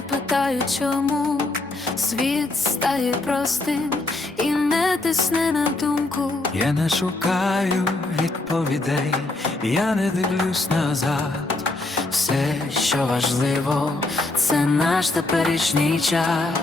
питаю, чому світ стає простим і не тисне на думку. Я не шукаю відповідей, я не дивлюсь назад. Все, що важливо, Це наш теперішній час.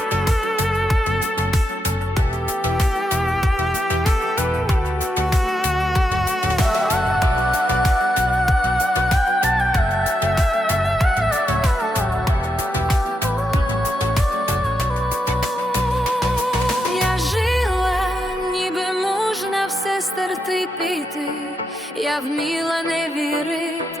Вміла не вірити,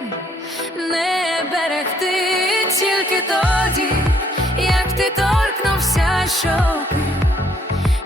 не берегти. Тільки тоді, як ти торкнувся щоки,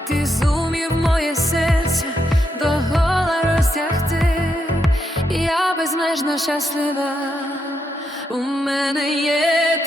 ти зумів моє серце до гола розтягти. Я безмежно щаслива, у мене є